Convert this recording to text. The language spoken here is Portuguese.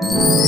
Música